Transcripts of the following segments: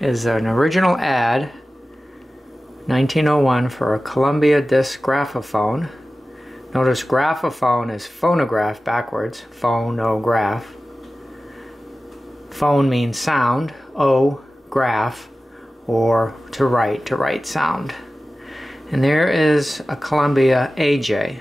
is an original ad 1901 for a Columbia disc graphophone. Notice graphophone is phonograph backwards, phonograph. Phone means sound, O, graph, or to write, to write sound. And there is a Columbia AJ.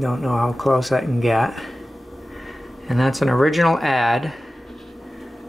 Don't know how close I can get. And that's an original ad.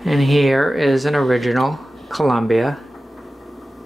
And here is an original Columbia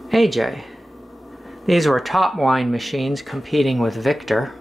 AJ. These were top wind machines competing with Victor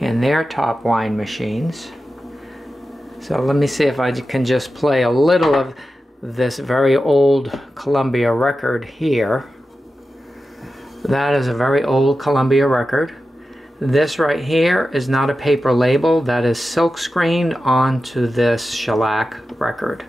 in their top wind machines. So let me see if I can just play a little of this very old Columbia record here. That is a very old Columbia record. This right here is not a paper label, that is silk screened onto this shellac record.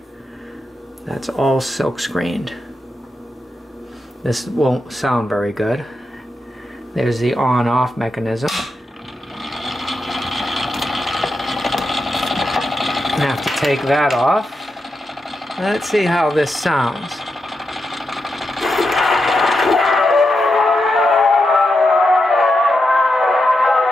That's all silk screened. This won't sound very good. There's the on-off mechanism. I have to take that off. Let's see how this sounds.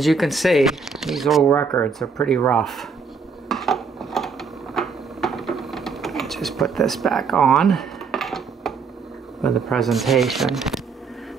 As you can see, these old records are pretty rough. Just put this back on for the presentation.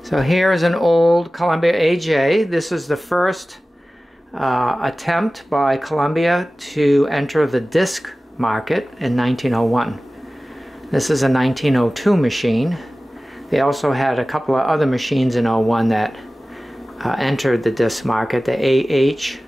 So here's an old Columbia AJ. This is the first uh, attempt by Columbia to enter the disc market in 1901. This is a 1902 machine. They also had a couple of other machines in 01 that uh, entered the disc market, the AH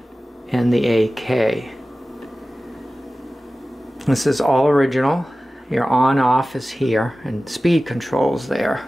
and the AK. This is all original. Your on-off is here and speed controls there.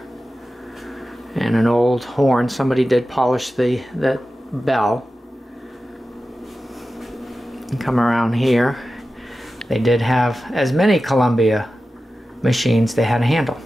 And an old horn. Somebody did polish the, the bell. Come around here. They did have, as many Columbia machines, they had a handle.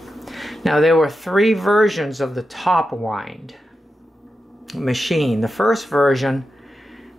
Now there were three versions of the top wind machine. The first version,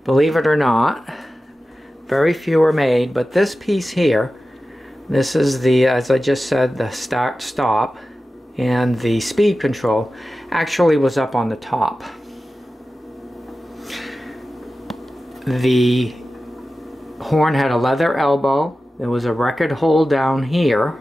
believe it or not, very few were made, but this piece here, this is the, as I just said, the start stop and the speed control actually was up on the top. The horn had a leather elbow. There was a record hole down here.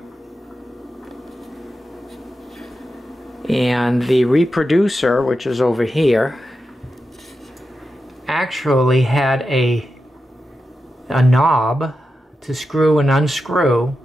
And the reproducer, which is over here, actually had a, a knob to screw and unscrew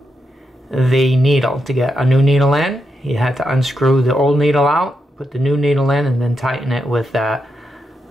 the needle. To get a new needle in, you had to unscrew the old needle out, put the new needle in, and then tighten it with a,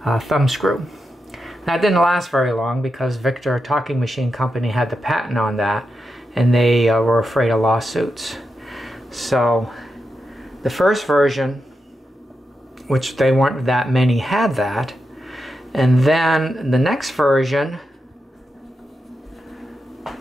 a thumb screw. That didn't last very long because Victor Talking Machine Company had the patent on that, and they uh, were afraid of lawsuits. So the first version, which they weren't that many, had that. And then the next version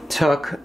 took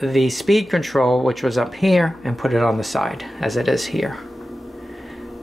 the speed control, which was up here, and put it on the side, as it is here.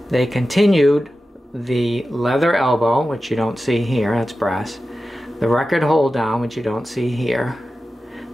They continued the leather elbow, which you don't see here, that's brass, the record hold down, which you don't see here.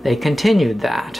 They continued that.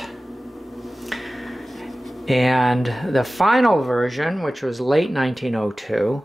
And the final version, which was late 1902,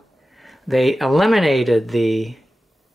they eliminated the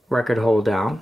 record hold down.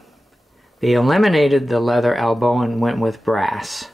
They eliminated the leather elbow and went with brass.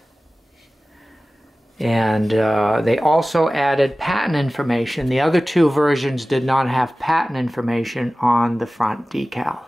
And uh, they also added patent information. The other two versions did not have patent information on the front decal,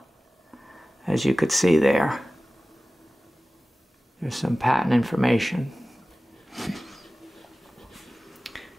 as you could see there. There's some patent information.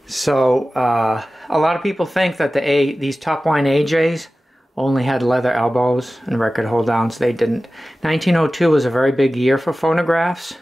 So uh, a lot of people think that the A, these top wind AJs only had leather elbows and record hold downs. They didn't. 1902 was a very big year for phonographs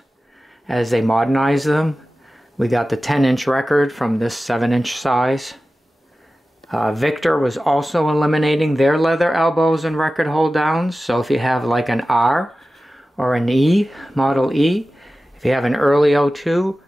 as they modernized them. We got the 10 inch record from this 7 inch size. Uh, Victor was also eliminating their leather elbows and record hold downs. So if you have like an R or an E, Model E, if you have an early 02,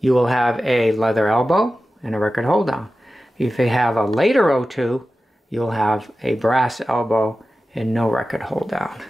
you will have a leather elbow and a record hold down. If you have a later O2, you'll have a brass elbow and no record hold down.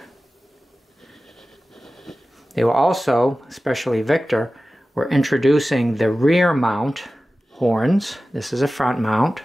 They will also, especially Victor, were introducing the rear mount horns. This is a front mount.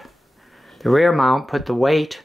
The rear mount put the weight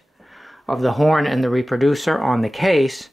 of the horn and the reproducer on the case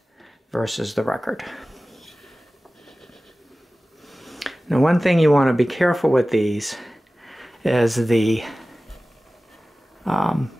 versus the record. Now one thing you want to be careful with these is the um,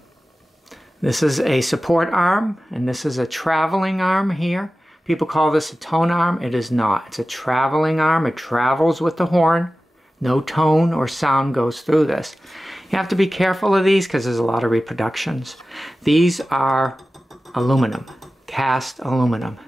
this is a support arm and this is a traveling arm here. People call this a tone arm. It is not. It's a traveling arm. It travels with the horn. No tone or sound goes through this. You have to be careful of these because there's a lot of reproductions. These are aluminum, cast aluminum.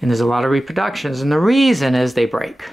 And there's a lot of reproductions and the reason is they break.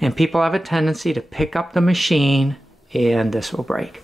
And people have a tendency to pick up the machine and this will break.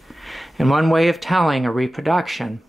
And one way of telling a reproduction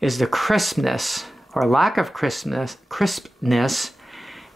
is the crispness or lack of crispness, crispness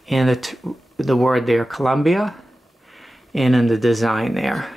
in the, the word there, Columbia, and in the design there.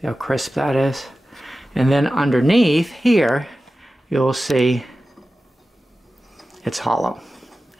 See how crisp that is? And then underneath here, you'll see it's hollow.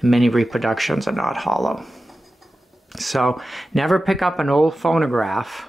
And many reproductions are not hollow. So never pick up an old phonograph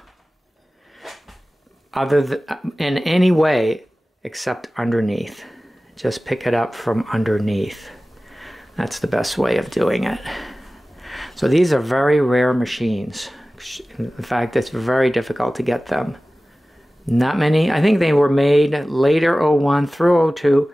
other than, in any way except underneath. Just pick it up from underneath. That's the best way of doing it. So these are very rare machines. In fact, it's very difficult to get them. Not many. I think they were made later 01 through 02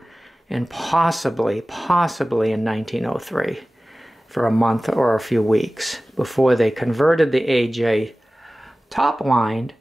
and possibly, possibly in 1903 for a month or a few weeks before they converted the AJ top line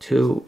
to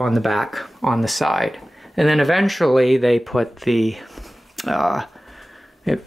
on the back on the side. And then eventually they put the uh, it,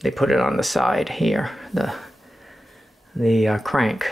they put it on the side here, the the uh, crank.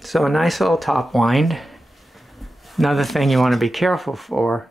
So a nice little top wind. Another thing you want to be careful for,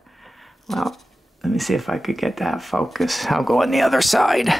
well, let me see if I could get that focus. I'll go on the other side.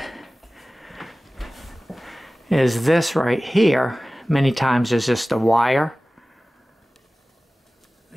Is this right here. Many times is just a wire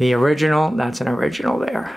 the original, that's an original there.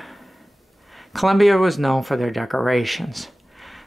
Columbia was known for their decorations.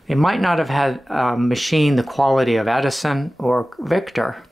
They might not have had um, a machine the quality of Edison or Victor.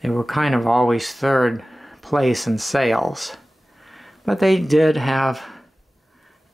They were kind of always third place in sales. But they did have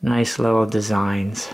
nice little designs.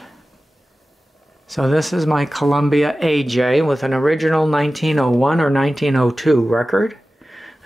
So this is my Columbia AJ with an original 1901 or 1902 record.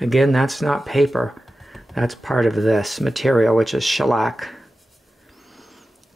Again, that's not paper. That's part of this material, which is shellac.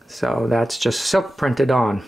So that's just silk printed on.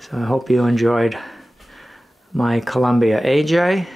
So I hope you enjoyed my Columbia AJ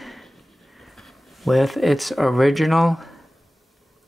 with its original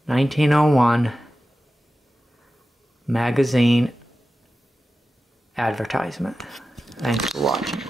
1901 magazine advertisement. Thanks for watching.